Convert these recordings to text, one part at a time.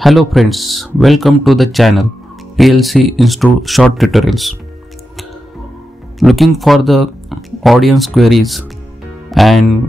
Hello friends, welcome to the channel PLC Instru Short Tutorials. Looking for the audience queries and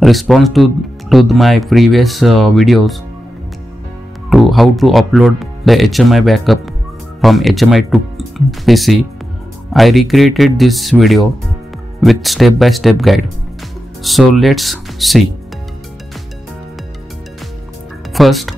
response to, to my previous uh, videos to how to upload the HMI backup from HMI to PC, I recreated this video with step by step guide. So let's see. First,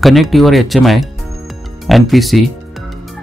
connect your HMI and PC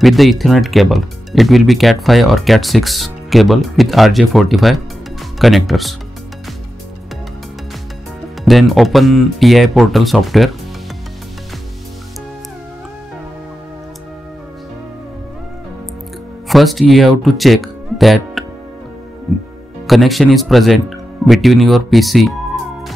with the Ethernet cable. It will be Cat5 or Cat6 cable with RJ45 connectors. Then open TIA portal software. First you have to check that connection is present between your PC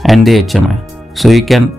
and the HMI. So you can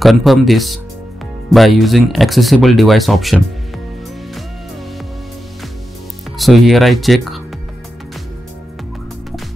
confirm this by using accessible device option. So here I check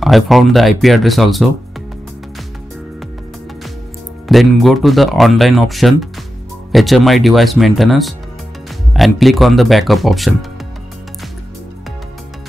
I found the IP address also. Then go to the online option HMI device maintenance and click on the backup option.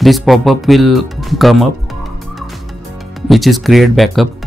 This pop-up will come up which is create backup.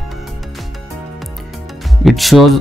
It shows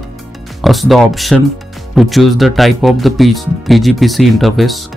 us the option to choose the type of the PGPC interface.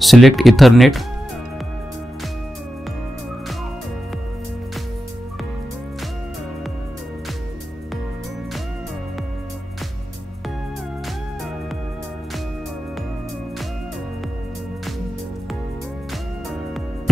Select Ethernet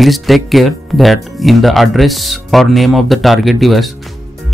Please take care that in the address or name of the target device,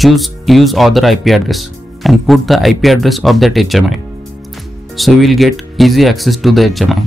choose use other IP address and put the IP address of that HMI. So we will get easy access to the HMI.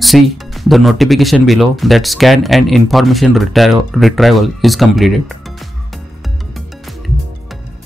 See the notification below that scan and information retrieval is completed.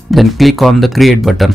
Then click on the create button.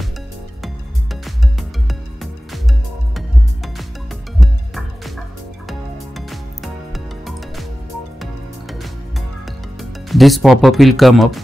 This pop-up will come up.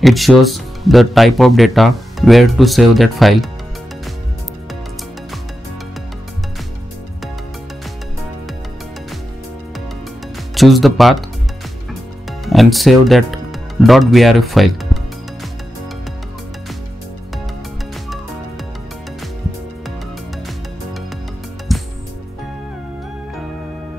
It shows the type of data where to save that file. Choose the path and save that .brf file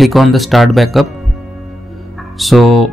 click on the start backup. So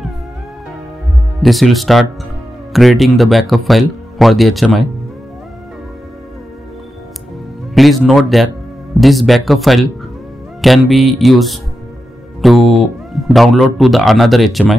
this will start creating the backup file for the HMI please note that this backup file can be used to download to the another HMI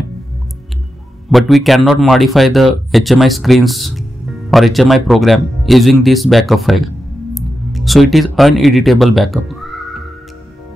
but we cannot modify the HMI screens or HMI program using this backup file. So it is uneditable backup.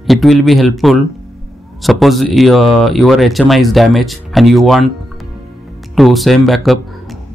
It will be helpful suppose your, your HMI is damaged and you want to same backup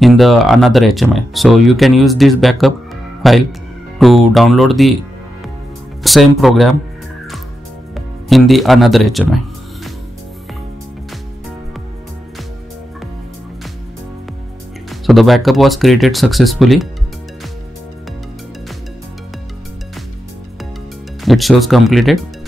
in the another HMI so you can use this backup file to download the same program in the another HMI so the backup was created successfully. It shows completed